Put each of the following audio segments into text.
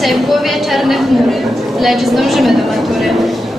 dzisiaj w głowie czarne chmury, lecz zdążymy do matury.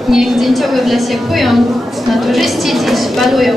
Niech dzięcioły w lesie kują, maturzyści dziś balują.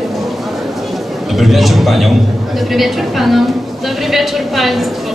Dobry wieczór Paniom. Dobry wieczór panom. Dobry wieczór Państwu.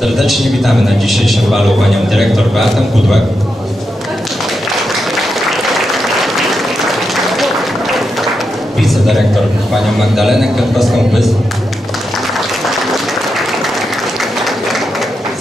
Serdecznie witamy na dzisiejszym balu Panią Dyrektor Beatę Kudłę. Wicedyrektor Panią Magdalenę Kwiatkowską-Pys.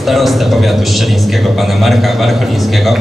Starostę Powiatu Szczelińskiego Pana Marka Warcholińskiego.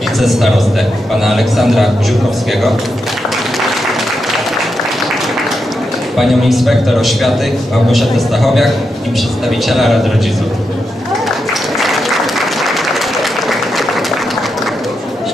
Wicestarostę Pana Aleksandra Ziółkowskiego. Panią Inspektor Oświaty Małgorzatę Stachowiak i przedstawiciela Rady Rodziców.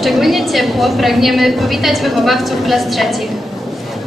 Szczególnie ciepło pragniemy powitać wychowawców klas trzecich.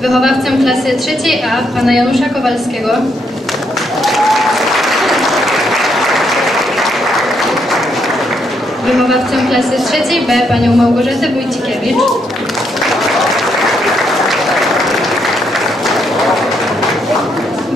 Wychowawcę klasy trzeciej A, pana Janusza Kowalskiego, wychowawcę klasy trzeciej B, panią Małgorzatę Wójcikiewicz,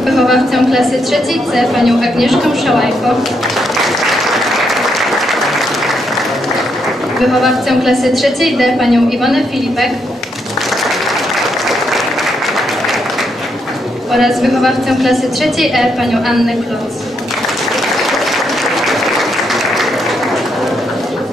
wychowawcę klasy trzeciej C, panią Agnieszkę Szałajko, wychowawcę klasy trzeciej D, panią Iwonę Filipek. Oraz wychowawcę klasy trzeciej E, panią Annę Kloc.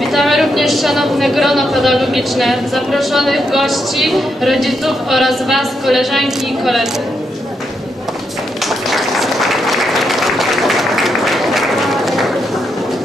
Witamy również szanowne grono pedagogiczne, zaproszonych gości, rodziców oraz Was, koleżanki i koledzy.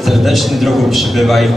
Serdeczny druhu przybywaj,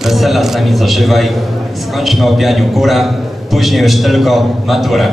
wesela z nami zażywaj, skończmy o pianiu kura, później już tylko matura.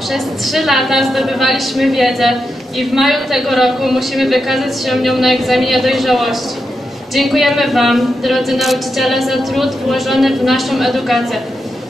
Przez trzy lata zdobywaliśmy wiedzę i w maju tego roku musimy wykazać się nią na egzaminie dojrzałości. Dziękujemy Wam, drodzy nauczyciele, za trud włożony w naszą edukację.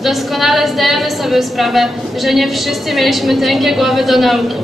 Doskonale zdajemy sobie sprawę, że nie wszyscy mieliśmy tęgie głowy do nauki.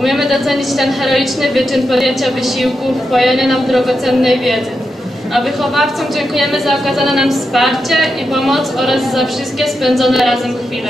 Umiemy docenić ten heroiczny wyczyn podjęcia wysiłku, wpojenia nam drogocennej wiedzy. A wychowawcom dziękujemy za okazane nam wsparcie i pomoc oraz za wszystkie spędzone razem chwile.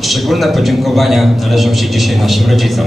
Szczególne podziękowania należą się dzisiaj naszym rodzicom,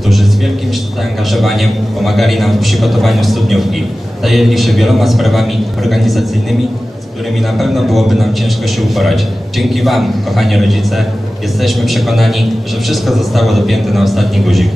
którzy z wielkim zaangażowaniem pomagali nam w przygotowaniu studniówki. Zajęli się wieloma sprawami organizacyjnymi, z którymi na pewno byłoby nam ciężko się uporać. Dzięki Wam, kochani rodzice, jesteśmy przekonani, że wszystko zostało dopięte na ostatni guzik.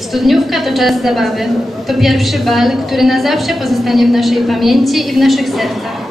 Studniówka to czas zabawy. To pierwszy bal, który na zawsze pozostanie w naszej pamięci i w naszych sercach.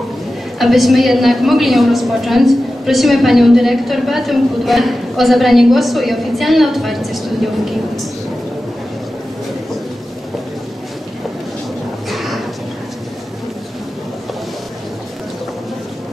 Abyśmy jednak mogli ją rozpocząć, prosimy Panią Dyrektor Beatę Kudłę o zabranie głosu i oficjalne otwarcie studniówki.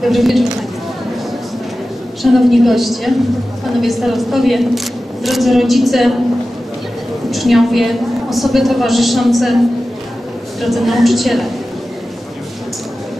Dobry wieczór. Szanowni goście, Panowie Starostowie, drodzy rodzice, uczniowie, osoby towarzyszące, drodzy nauczyciele.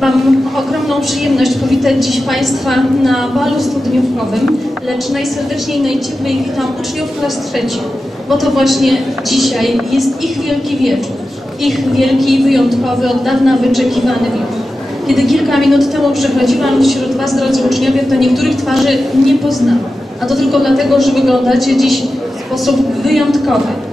Mam ogromną przyjemność powitać dziś Państwa na balu studniówkowym, lecz najserdeczniej, najcieplej witam uczniów klas trzecich, bo to właśnie dzisiaj jest ich wielki wieczór, ich wielki, wyjątkowy, od dawna wyczekiwany wieczór. Kiedy kilka minut temu przechodziłam wśród Was, drodzy uczniowie, to niektórych twarzy nie poznałam. A to tylko dlatego, że wyglądacie dziś w sposób wyjątkowy.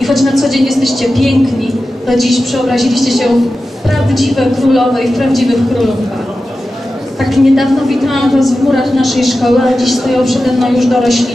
I choć na co dzień jesteście piękni, to dziś przeobraziliście się prawdziwe królowe i prawdziwych królów. Tak niedawno witałam Was w murach naszej szkoły, a dziś stoją przede mną już dorośli.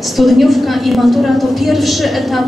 Studniówka i matura to pierwszy etap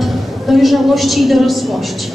dojrzałości i dorosłości.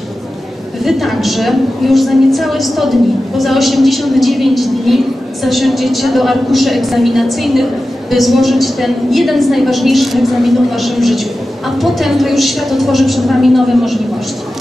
Wy także już za niecałe 100 dni, bo za 89 dni zasiądziecie do arkuszy egzaminacyjnych, by złożyć ten jeden z najważniejszych egzaminów w Waszym życiu. A potem to już świat otworzy przed Wami nowe możliwości.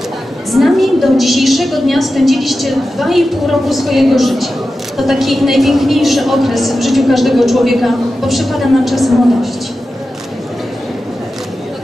Z nami do dzisiejszego dnia spędziliście 2,5 roku swojego życia. To taki najpiękniejszy okres w życiu każdego człowieka, bo przypada na czas młodości.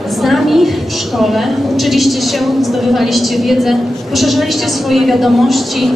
Z nami w szkole uczyliście się, zdobywaliście wiedzę, poszerzaliście swoje wiadomości,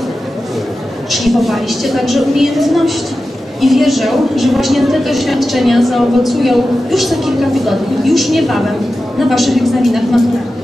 szlifowaliście także umiejętności. I wierzę, że właśnie te doświadczenia zaowocują już za kilka tygodni, już niebawem, na Waszych egzaminach maturalnych.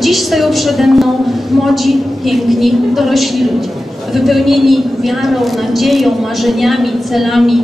Dziś stoją przede mną młodzi, piękni, dorośli ludzie, wypełnieni wiarą, nadzieją, marzeniami, celami,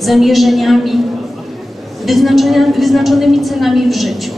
zamierzeniami, wyznaczonymi celami w życiu.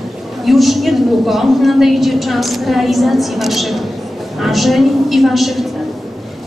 Już niedługo nadejdzie czas realizacji Waszych marzeń i Waszych celów.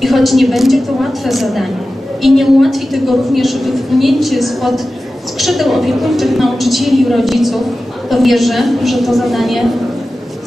I choć nie będzie to łatwe zadanie i nie ułatwi tego również wypchnięcie spod skrzydeł opiekuńczych nauczycieli i rodziców, to wierzę, że to zadanie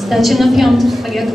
zdacie na piątkę, tak jak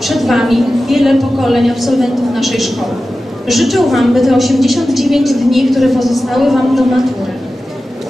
przed Wami wiele pokoleń absolwentów naszej szkoły. Życzę Wam, by te 89 dni, które pozostały Wam do matury,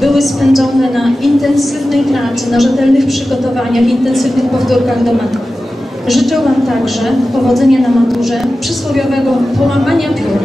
były spędzone na intensywnej pracy, na rzetelnych przygotowaniach, intensywnych powtórkach do matury. Życzę Wam także powodzenia na maturze, przysłowiowego połamania piór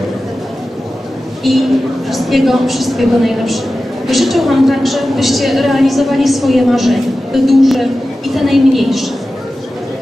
i wszystkiego, wszystkiego najlepszego. Życzę Wam także, byście realizowali swoje marzenia, te duże i te najmniejsze,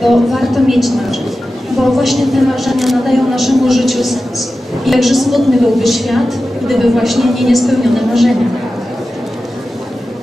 bo warto mieć marzenia, bo właśnie te marzenia nadają naszemu życiu sens. I jakże smutny byłby świat, gdyby właśnie nie niespełnione marzenia.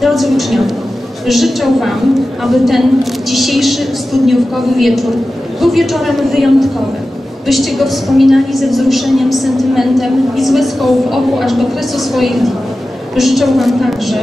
Drodzy uczniowie, życzę Wam, aby ten dzisiejszy studniówkowy wieczór był wieczorem wyjątkowym, byście go wspominali ze wzruszeniem, sentymentem i z łezką w oku aż do kresu swoich dni. Życzę Wam także,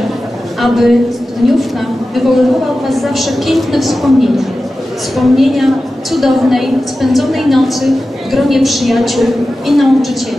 aby studniówka wywoływała w Was zawsze piękne wspomnienia. Wspomnienia cudownej, spędzonej nocy w gronie przyjaciół i nauczycieli.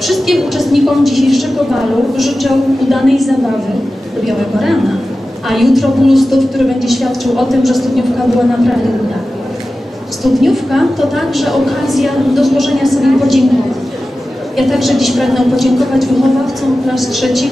Wszystkim uczestnikom dzisiejszego balu życzę udanej zabawy białego rana, a jutro bólu stóp, który będzie świadczył o tym, że studniówka była naprawdę udana. Studniówka to także okazja do złożenia sobie podziękowań. Ja także dziś pragnę podziękować wychowawcom klas trzecich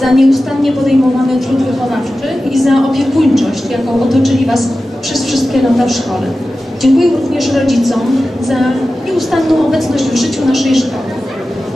za nieustannie podejmowany trud wychowawczy i za opiekuńczość, jaką otoczyli Was wszystkie lata w szkole. Dziękuję również rodzicom za nieustanną obecność w życiu naszej szkoły.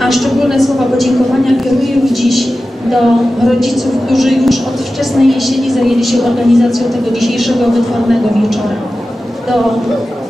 A szczególne słowa podziękowania kieruję dziś do rodziców, którzy już od wczesnej jesieni zajęli się organizacją tego dzisiejszego wytwornego wieczora. Do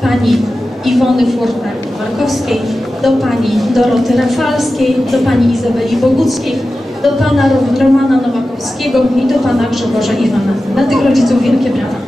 pani Iwony Furtak-Markowskiej, do pani Doroty Rafalskiej, do pani Izabeli Boguckiej, do pana Romana Nowakowskiego i do pana Grzegorza Iwana. Dla tych rodziców wielkie brawa.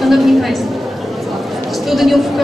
Szanowni Państwo, studniówką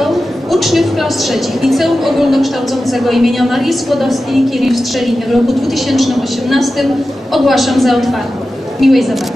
trzecich Liceum Ogólnokształcącego imienia Marii Skłodowskiej Kiri w Strzelinie w roku 2018 ogłaszam za otwartą. Miłej zabawy.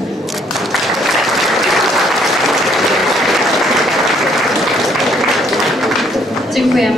Dziękujemy.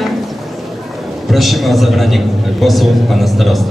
Prosimy o zabranie głosu pana starostę.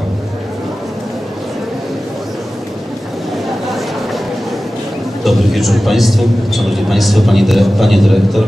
Dobry wieczór Państwu, Szanowni Państwo, Pani dyre, Panie Dyrektor,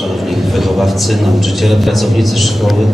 Szanowni Wychowawcy, Nauczyciele, Pracownicy Szkoły,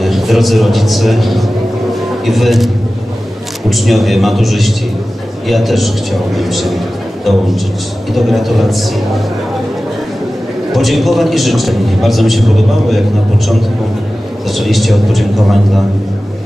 e, drodzy rodzice i Wy, uczniowie, maturzyści. Ja też chciałbym się dołączyć i do gratulacji, podziękowań i życzeń. Bardzo mi się podobało, jak na początku zaczęliście od podziękowań dla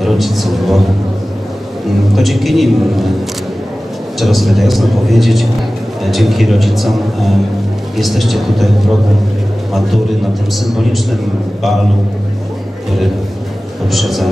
rodziców, bo mm, to dzięki nim trzeba sobie to jasno powiedzieć, e, dzięki rodzicom e, jesteście tutaj w progu matury na tym symbolicznym balu, który poprzedza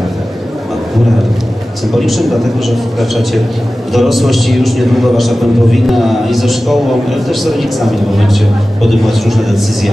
maturę. Symbolicznym dlatego, że wkraczacie w dorosłość i już niedługo wasza pępowina i ze szkołą, ale też z rodzicami, bo będziecie podejmować różne decyzje,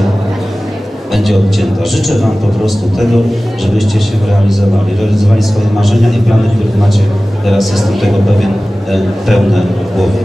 będzie odcięta. Życzę Wam po prostu tego, żebyście się realizowali, realizowali swoje marzenia i plany, których macie teraz, jestem tego pewien, e, pełne głowy.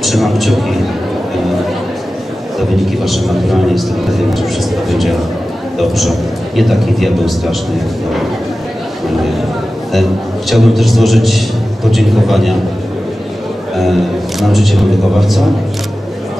Trzymam kciuki wyniki Wasze maturalne, jestem pewien, że wszystko będzie dobrze. Nie taki diabeł straszny jak to mówię. E, Chciałbym też złożyć podziękowania e, nauczycielom wychowawcom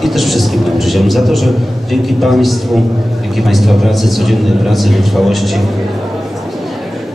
i też wszystkim nauczycielom za to, że dzięki Państwu, dzięki Państwa pracy, codziennej pracy, wytrwałości,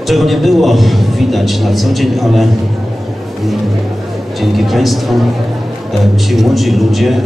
czego nie było widać na co dzień, ale mm, dzięki Państwu e, ci młodzi ludzie,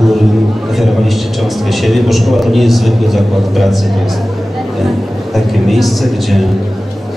którym oferowaliście cząstkę siebie, bo szkoła to nie jest zwykły zakład pracy, to jest e, takie miejsce, gdzie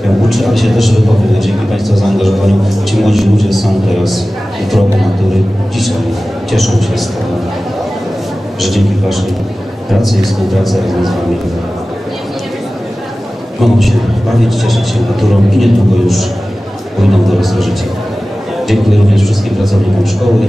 się uczy, ale się też wychowuje. Dzięki Państwa zaangażowaniu ci młodzi ludzie są teraz u progu matury dzisiaj. Cieszą się z tego, że dzięki Waszej pracy i współpracy razem z Wami mogą się bawić, cieszyć się maturą i niedługo już pójdą w dorosłe życie. Dziękuję również wszystkim pracownikom szkoły,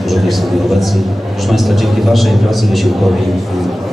którzy tutaj są obecni. Proszę Państwa, dzięki Waszej pracy, wysiłkowi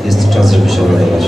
jest czas, żeby się radować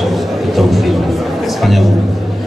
tą chwilą. Wspaniałą.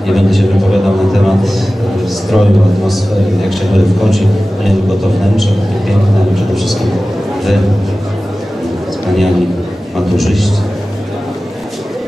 Nie będę się wypowiadał na temat nastroju, atmosfery, jak się tutaj wchodzi, to nie tylko to wnętrze, takie piękne, ale przede wszystkim wy, wspaniali maturzyści.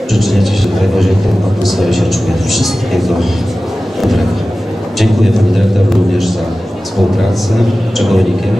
Przyczyniacie się do tego, że w atmosferze się czuje. Wszystkiego dobrego. Dziękuję Pani Dyrektor również za współpracę, czego wynikiem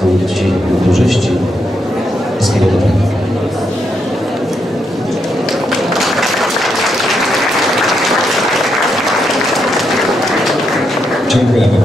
są ci maturzyści. Wszystkiego dobrego. Dziękujemy.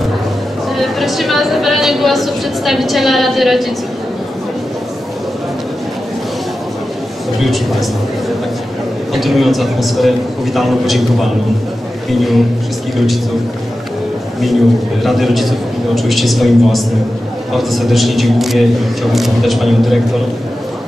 Prosimy o zabranie głosu przedstawiciela Rady Rodziców. Dobry wieczór Państwu. Kontynuując atmosferę powitalno-podziękowalną w imieniu wszystkich rodziców, w imieniu Rady Rodziców i oczywiście swoim własnym, bardzo serdecznie dziękuję i chciałbym powitać Panią Dyrektor,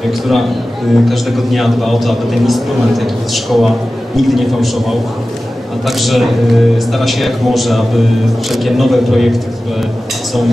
y, która y, każdego dnia dba o to, aby ten instrument, jaki jest szkoła, nigdy nie fałszował, a także y, stara się jak może, aby wszelkie nowe projekty, które są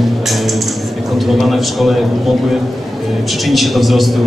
kontynuowane w szkole, mogły przyczynić się do wzrostu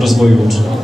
rozwoju uczniów.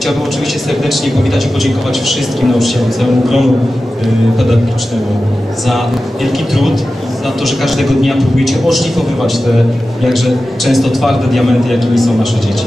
Chciałbym oczywiście serdecznie powitać i podziękować wszystkim nauczycielom, całemu gronu pedagogicznemu za wielki trud i za to, że każdego dnia próbujecie oszlifowywać te jakże często twarde diamenty, jakimi są nasze dzieci.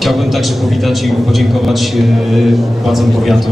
Chciałbym także powitać i podziękować y, władzom powiatu,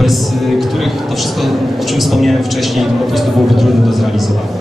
bez y, których to wszystko, o czym wspomniałem wcześniej, po prostu byłoby trudne do zrealizowania.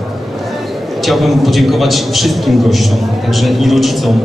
Chciałbym podziękować wszystkim gościom, także i rodzicom.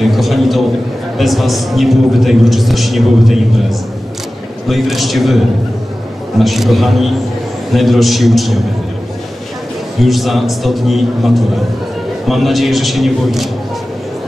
Yy, Kochani, to bez Was nie byłoby tej uroczystości, nie byłoby tej imprezy. No i wreszcie Wy, nasi kochani, najdrożsi uczniowie. Już za 100 dni maturę. Mam nadzieję, że się nie boicie.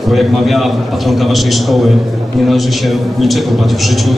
Bo jak mawiała patronka Waszej szkoły, nie należy się niczego bać w życiu.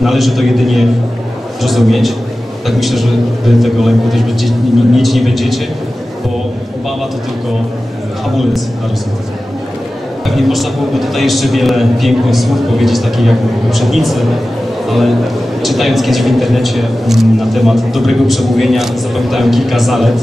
Należy to jedynie zrozumieć. Tak myślę, że Wy tego lęku też będzie, mieć nie będziecie, bo obawa to tylko hamulec dla rozwoju. Pewnie można byłoby tutaj jeszcze wiele pięknych słów powiedzieć, takich jak moi poprzednicy, ale czytając kiedyś w internecie mm, na temat dobrego przemówienia zapamiętałem kilka zalet,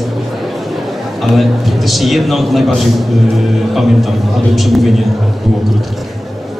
ale praktycznie jedno najbardziej yy, pamiętam, aby przemówienie było krótkie.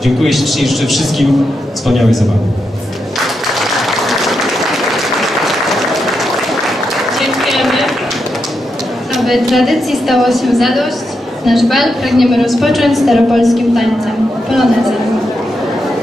Dziękuję ślicznie życzę wszystkim wspaniałej zabawy. Dziękujemy. Aby tradycji stało się zadość, nasz bal pragniemy rozpocząć staropolskim tańcem, polonezem.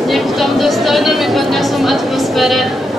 Niech w tą dostojną i podniosłą atmosferę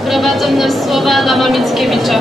prowadzą nas słowa Adama Mickiewicza.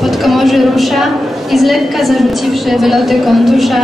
Pod komorzy rusza i z lekka zarzuciwszy wyloty kontusza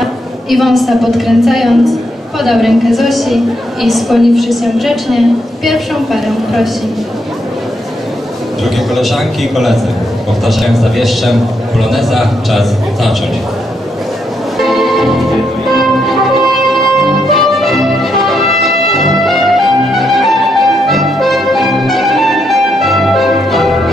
i wąsa podkręcając, podał rękę Zosi i skłoniwszy się grzecznie, pierwszą parę prosi. Drogie koleżanki i koledzy, powtarzając za wieszczem, poloneza czas zacząć.